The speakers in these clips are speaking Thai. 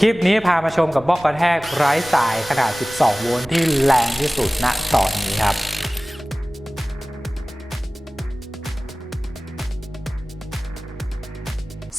คลิปนี้พามาชมกับบล็อกกระแทกไร้สายขนาด 12 โวลต์ที่แรงที่สุดณตอนนี้ครับ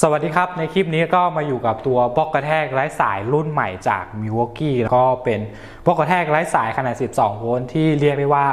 สวัสดีครับในคลิปนี้ก็มาอยู่กับตัวบล็อกกระแทกไร้สายรุ่นใหม่จาก Milwaukee แล้วก็เป็นบล็อกกระแทกไร้สายขนาด 12 โวลต์ที่เรียกได้ว่า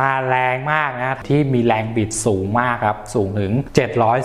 มาแรงมากนะที่มีแรงบิดสูงมากครับ สูงถึง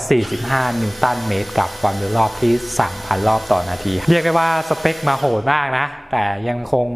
745 นิวตันเมตร กับความเร็วรอบที่ 3,000 รอบต่อนาที เรียกได้ว่าสเปคมาโหดมากนะ แต่ยังคง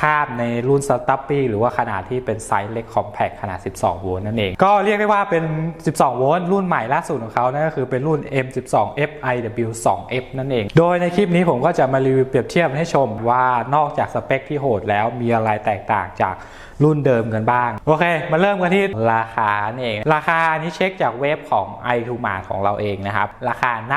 คาบในรุ่นสตัปปี้หรือว่าขนาดที่เป็นไซส์เล็กคอมแพคขนาด 12 โวลต์นั่นเอง ก็เรียกได้ว่าเป็น 12 โวลต์รุ่นใหม่ล่าสุดของเขานั่นก็คือเป็นรุ่น M12 FIW2F นั่นเอง โดยในคลิปนี้ผมก็จะมารีวิวเปรียบเทียบให้ชมว่านอกจากสเปคที่โหดแล้วมีอะไรแตกต่างจากรุ่นเดิมกันบ้าง โอเคมาเริ่มกันที่ราคาเอง ราคาอันนี้เช็คจากเว็บของ i t o m a r ของเราเองนะครับ ราคาณ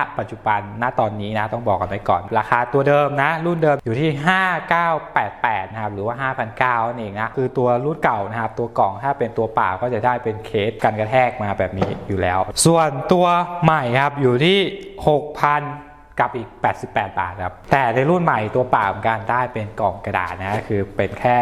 ปัจจุบันณตอนนี้นะต้องบอกกันไว้ก่อน ราคาตัวเดิมนะ รุ่นเดิมอยู่ที่ 5988 นะครับ หรือว่า 5,900นั่นเองนะ คือตัวรุ่นเก่านะครับ ตัวกล่องถ้าเป็นตัวเปล่าก็จะได้เป็นเคสกันกระแทกมาแบบนี้อยู่แล้ว ส่วนตัวใหม่ครับอยู่ที่ 6,000กับอีก 88 บาทครับ แต่ในรุ่นใหม่ตัวเปล่าเหมือนกันได้เป็นกล่องกระดาษนะ คือเป็นแค่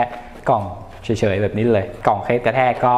กล่อง เฉยๆแบบนี้เลย กล่องเคสกระแทกก็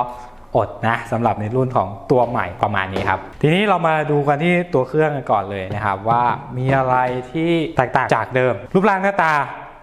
อดนะสำหรับในรุ่นของตัวใหม่ประมาณนี้ครับ ทีนี้เรามาดูกันที่ตัวเครื่องกันก่อนเลยนะครับว่ามีอะไรที่แตกต่างจากเดิม รูปร่างหน้าตา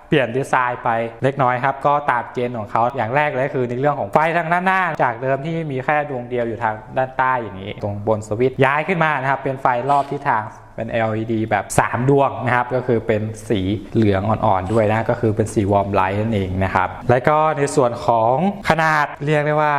เปลี่ยนดีไซน์ไปเล็กน้อยครับก็ตามเจนของเขาอย่างแรกเลยคือในเรื่องของไฟทางด้านหน้า จากเดิมที่มีแค่ดวงเดียวอยู่ทางด้านใต้อย่างนี้ ตรงบนสวิตช์ย้ายขึ้นมานะครับเป็นไฟรอบทิศทาง เป็น LED แบบ 3 ดวงนะครับ ก็คือเป็นสีเหลืองอ่อนๆด้วยนะ ก็คือเป็นสีวอร์มไลท์นั่นเองนะครับ แล้วก็ในส่วนของขนาดเรียกได้ว่า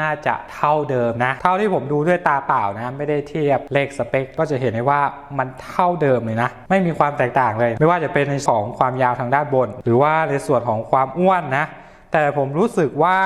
น่าจะเท่าเดิมนะ เท่าที่ผมดูด้วยตาเปล่านะ ไม่ได้เทียบเลขสเปค ก็จะเห็นได้ว่ามันเท่าเดิมเลยนะ ไม่มีความแตกต่างเลย ไม่ว่าจะเป็นในสองความยาวทางด้านบน หรือว่าในส่วนของความอ้วนนะ แต่ผมรู้สึกว่า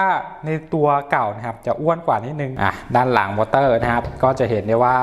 ในตัวเก่านะครับจะอ้วนกว่านิดนึงอะด้านหลังมอเตอร์นะครับก็จะเห็นได้ว่า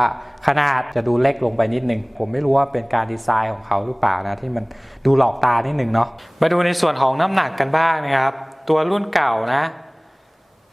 ขนาดจะดูเล็กลงไปนิดนึง ผมไม่รู้ว่าเป็นการดีไซน์ของเขาหรือเปล่านะที่มันดูหลอกตานิดนึงเนาะมาดูในส่วนของน้ำหนักกันบ้างนะครับ ตัวรุ่นเก่านะ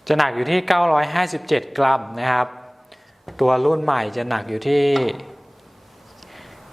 จะหนักอยู่ที่ 957 กรัมนะครับ ตัวรุ่นใหม่จะหนักอยู่ที่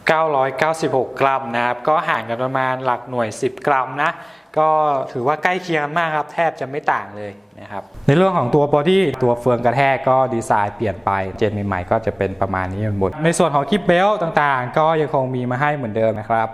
996 กรัมนะครับ ก็ห่างกันประมาณหลักหน่วย 10 กรัมนะ ก็ถือว่าใกล้เคียงมากครับ แทบจะไม่ต่างเลยนะครับ ในเรื่องของตัวบอดี้ตัวเฟืองกระแทกก็ดีไซน์เปลี่ยนไปเจนใหม่ๆก็จะเป็นประมาณนี้หมดในส่วนของคลิปเบลต์ต่างๆ ก็ยังคงมีมาให้เหมือนเดิมนะครับ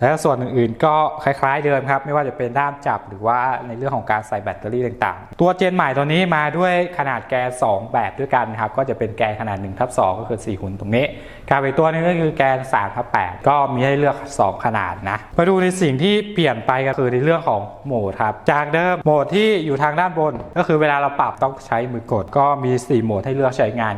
แล้วส่วนอื่นๆก็คล้ายๆเดิมครับ ไม่ว่าจะเป็นด้ามจับหรือว่าในเรื่องของการใส่แบตเตอรี่ต่างๆ ตัวเจนใหม่ตัวนี้มาด้วยขนาดแกน 2 แบบด้วยกันครับ ก็จะเป็นแกนขนาด1ทับ2ก็คือ 4 หุ่นตรงนี้กับอีกตัวนึงก็คือแกน3ทับ8ก็มีให้เลือก 2 ขนาดนะ มาดูในสิ่งที่เปลี่ยนไปก็คือในเรื่องของโหมดครับ จากเดิมโหมดที่อยู่ทางด้านบน ก็คือเวลาเราปรับต้องใช้มือกด ก็มี 4 โหมดให้เลือกใช้งาน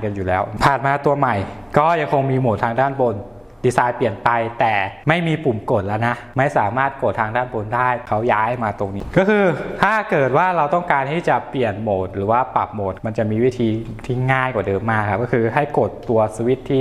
กันอยู่แล้ว ผ่านมาตัวใหม่ ก็ยังคงมีโหมดทางด้านบน ดีไซน์เปลี่ยนไปแต่ไม่มีปุ่มกดแล้วนะ ไม่สามารถกดทางด้านบนได้เขาย้ายมาตรงนี้ ก็คือถ้าเกิดว่าเราต้องการที่จะเปลี่ยนโหมด หรือว่าปรับโหมด มันจะมีวิธีที่ง่ายกว่าเดิมมากครับก็คือให้กดตัวสวิตช์ที่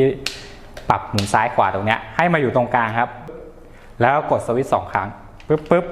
ปรับหมุนซ้ายขวาตรงนี้ให้มาอยู่ตรงกลางครับ แล้วก็กดสวิตช์สองครั้งปึ๊บปึ๊บ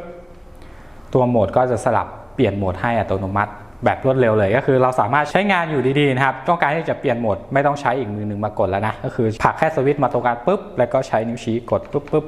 ตัวโหมดก็จะสลับเปลี่ยนโหมดให้อัตโนมัติ แบบรวดเร็วเลย ก็คือเราสามารถใช้งานอยู่ดีๆนะครับต้องการที่จะเปลี่ยนโหมดไม่ต้องใช้อีกมือหนึ่งมากดแล้วนะก็คือผลักแค่สวิตช์มาตรงกลางปุ๊บแล้วก็ใช้นิ้วชี้กดปุ๊บปุ๊บ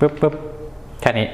ปุ๊บปุ๊บแค่นี้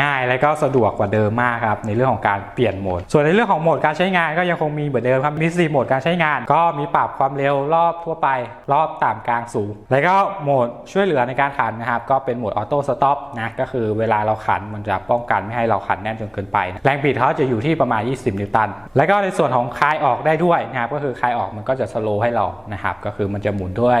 ง่ายแล้วก็สะดวกกว่าเดิมมากครับในเรื่องของการเปลี่ยนโหมด ส่วนในเรื่องของโหมดการใช้งานก็ยังคงมีเหมือนเดิมครับมี4โหมดการใช้งาน ก็มีปรับความเร็วรอบทั่วไป รอบต่ำกลางสูง แล้วก็โหมดช่วยเหลือในการขันนะครับ ก็เป็นโหมดออโต้สต็อปนะก็คือเวลาเราขันมันจะป้องกันไม่ให้เราขันแน่นจนเกินไป แรงบิดเขาจะอยู่ที่ประมาณ 20 นิวตัน แล้วก็ในส่วนของคลายออกได้ด้วยนะครับก็คือคลายออกมันก็จะสโลว์ให้เรานะครับก็คือมันจะหมุนด้วย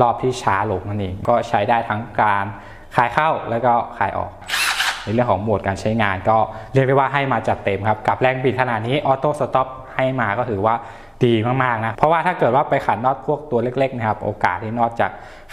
รอบที่ช้าลงนั่นเองก็ใช้ได้ทั้งการคายเข้าแล้วก็คลายออก ในเรื่องของโหมดการใช้งานก็เรียกได้ว่าให้มาจัดเต็มครับ กับแรงบิดขนาดนี้ออโต้สต็อปให้มาก็ถือว่า ดีมากๆนะเพราะว่าถ้าเกิดว่าไปขันน็อตพวกตัวเล็กๆนะครับโอกาสที่น็อตจะ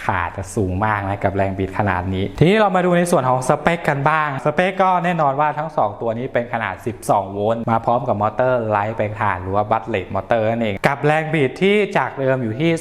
ขาดจะสูงมากนะกับแรงบิดขนาดนี้ ทีนี้เรามาดูในส่วนของสเปคกันบ้าง สเปคก็แน่นอนว่าทั้ง 2 ตัวนี้เป็นขนาด 12 โวลต์มาพร้อมกับมอเตอร์ไลท์แปลงถ่านหรือว่าบัตเลตมอเตอร์นั่นเอง กับแรงบิดที่จากเดิมอยู่ที่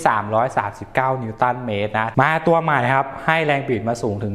339 นิวตันเมตรนะ มาตัวใหม่ครับ ให้แรงบิดมาสูงถึง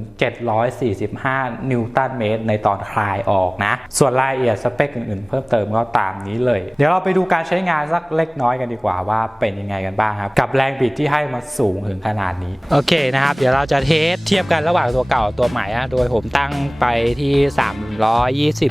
745 นิวตันเมตร ในตอนคลายออกนะ ส่วนรายละเอียดสเปคอื่นๆ เพิ่มเติมก็ตามนี้เลย เดี๋ยวเราไปดูการใช้งานสักเล็กน้อย้อยกันดีกว่าว่าเป็นยังไงกันบ้างครับ กับแรงบิดที่ให้มาสูงถึงขนาดนี้ โอเคนะครับ เดี๋ยวเราจะเทสเทียบกันระหว่างตัวเก่าตัวใหม่นะโดยผมตั้งไปที่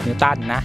320 นิวตันนะ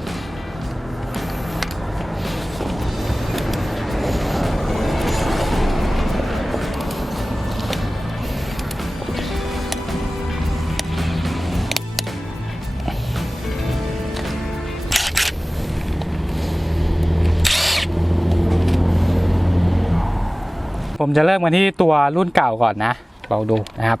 ผมจะเริ่มกันที่ตัวรุ่นเก่าก่อนนะลองดูนะครับ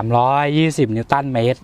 320 นิวตันเมตร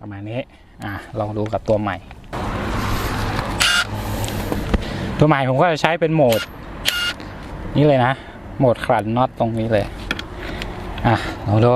ประมาณนี้ อะ ลองดูกับตัวใหม่ ตัวใหม่ผมก็จะใช้เป็นโหมด นี่เลยนะ โหมดขันน็อตตรงนี้เลย อะ ลองดู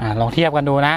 อลองเทียบกันดูนะ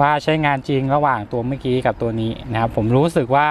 ว่าใช้งานจริงระหว่างตัวเมื่อกี้กับตัวนี้นะครับ ผมรู้สึกว่า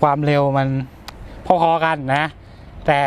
ความเร็วมันพอๆกันนะ แต่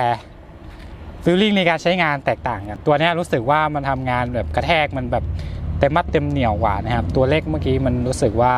ฟิลลิ่งในการใช้งานแตกต่างกัน ตัวนี้รู้สึกว่ามันทำงานแบบกระแทกมันแบบเต็มมัดเต็มเหนียวกว่านะครับ ตัวเล็กเมื่อกี้มันรู้สึกว่า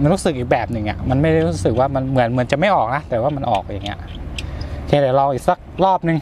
มันรู้สึกอีกแบบหนึ่งอะมันไม่ได้รู้สึกว่ามันเหมือนเหมือนจะไม่ออกนะ แต่ว่ามันออกอย่างเงี้ยโอเคเดี๋ยวลองอีกสักรอบนึง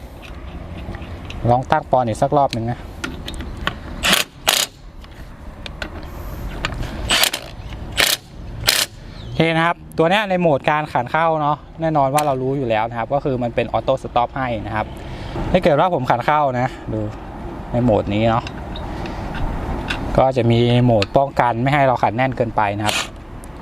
ลองตั้งปอนอีกสักรอบหนึ่งนะ โอเคนะครับ ตัวนี้ในโหมดการขันเข้าเนาะแน่นอนว่าเรารู้อยู่แล้วนะครับ ก็คือมันเป็นออโต้สต็อปให้นะครับถ้าเกิดว่าผมขันเข้านะ ดูในโหมดนี้เนาะก็จะมีโหมดป้องกันไม่ให้เราขันแน่นเกินไปนะครับ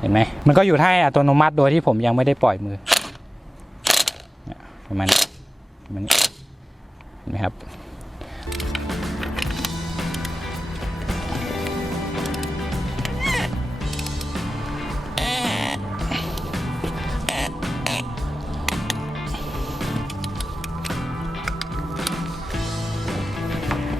เห็นไหมมันก็อยู่ให้อัตโนมัติโดยที่ผมยังไม่ได้ปล่อยมือเนี่ยมาณนี้ประมาณนี้เห็นไหมครับ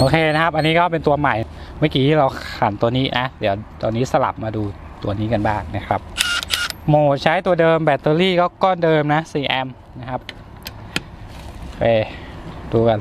โอเคนะครับ อันนี้ก็เป็นตัวใหม่ เมื่อกี้เราขันตัวนี้นะ เดี๋ยวตอนนี้สลับมาดูตัวนี้กันบ้างนะครับ โหมดใช้ตัวเดิมแบตเตอรี่ก็ก้อนเดิมนะ4แอมป์นะครับโอเคดูกัน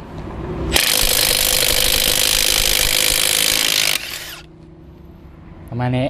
ประมาณนี้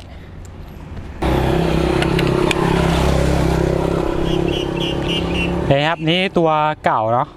โอเคครับ นี่ตัวเก่าเนาะ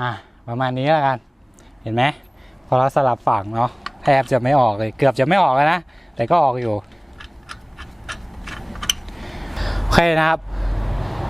อะประมาณนี้แล้วกัน เห็นไหมพอเราสลับฝั่งเนาะแทบจะไม่ออกเลย เกือบจะไม่ออกแล้วนะ แต่ก็ออกอยู่ โอเคนะครับ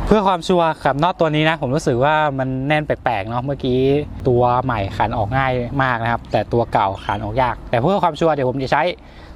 เพื่อความชัวร์กับน็อตตัวนี้นะ ผมรู้สึกว่ามันแน่นแปลกๆเนาะเมื่อกี้ตัวใหม่ขันออกง่ายมากนะครับ แต่ตัวเก่าขันออกยาก แต่เพื่อความชัวร์เดี๋ยวผมจะใช้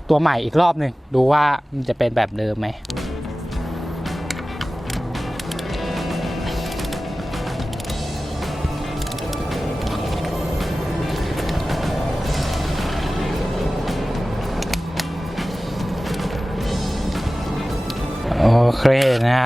ตัวใหม่อีกรอบหนึ่งดูว่ามันจะเป็นแบบเดิมไหม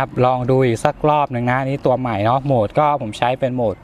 นะครับ ลองดูอีกสักรอบหนึ่งนะนี่ตัวใหม่เนาะโหมดก็ผมใช้เป็นโหมด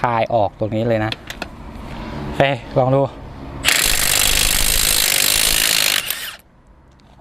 คลายออกตรงนี้เลยนะโอเคลองดู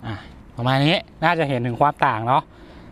อะประมาณนี้น่าจะเห็นถึงความต่างเนาะ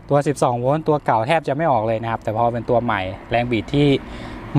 ตัว 12 โวลต์ตัวเก่าแทบจะไม่ออกเลยนะครับ แต่พอเป็นตัวใหม่แรงบีดที่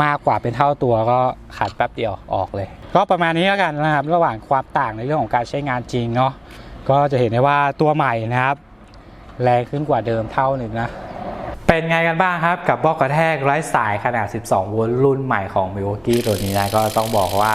มากกว่าเป็นเท่าตัวก็ขัดแป๊บเดียวออกเลย ก็ประมาณนี้แล้วกันนะครับ ระหว่างความต่างในเรื่องของการใช้งานจริงเนาะก็จะเห็นได้ว่าตัวใหม่นะครับ แรงขึ้นกว่าเดิมเท่าหนึ่งนะ เป็นไงกันบ้างครับกับบล็อกกระแทกไร้สายขนาด 12 โวลต์รุ่นใหม่ของ Milwaukee ตัวนี้นะก็ต้องบอกว่า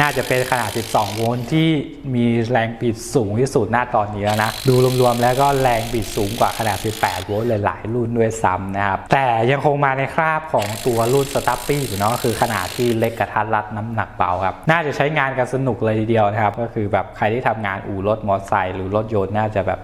น่าจะเป็นขนาด 12 โวลต์ที่มีแรงบิดสูงที่สุดหน้าตอนนี้แล้วนะ ดูรวมๆแล้วก็แรงบิดสูงกว่าขนาด 18 โวลต์หลายๆรุ่นด้วยซ้ำนะครับ แต่ยังคงมาในคราบของตัวรุ่นสตัปปี้อยู่เนาะคือขนาดที่เล็กกระทัดรัดน้ำหนักเบาครับ น่าจะใช้งานกันสนุกเลยทีเดียวนะครับ ก็คือแบบใครที่ทำงานอู่รถมอเตอร์ไซค์หรือรถยนต์น่าจะแบบ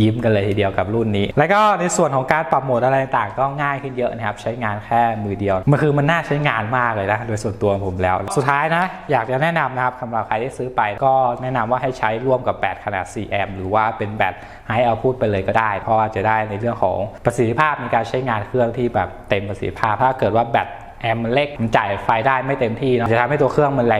ยิ้มกันเลยทีเดียวกับรุ่นนี้ แล้วก็ในส่วนของการปรับโหมดอะไรต่างๆก็ง่ายขึ้นเยอะนะครับ ใช้งานแค่มือเดียว มันคือมันน่าใช้งานมากเลยนะ โดยส่วนตัวผมแล้ว สุดท้ายนะ อยากจะแนะนำนะครับสำหรับใครที่ซื้อไป ก็แนะนำว่าให้ใช้ร่วมกับแบตขนาด 4 แอมป์หรือว่าเป็นแบต High Output ไปเลยก็ได้ เพราะว่าจะได้ในเรื่องของประสิทธิภาพในการใช้งานเครื่องที่แบบเต็มประสิทธิภาพ ถ้าเกิดว่าแบต แอมป์เล็กมันจ่ายไฟได้ไม่เต็มที่เนะจะทำให้ตัวเครื่องมันแร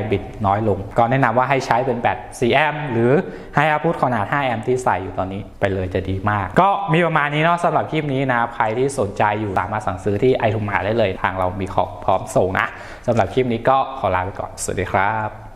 งบิดน้อยลง ก็แนะนำว่าให้ใช้เป็นแบต4แอมป์หรือให้อาพุทขนาด5แอมป์ที่ใส่อยู่ตอนนี้ไปเลยจะดีมาก ก็มีประมาณนี้เนาะสำหรับคลิปนี้นะใครที่สนใจอยู่สามารถสั่งซื้อที่ไอทูมาได้เลยทางเรามีของพร้อมส่งนะสำหรับคลิปนี้ก็ขอลาไปก่อนสวัสดีครับ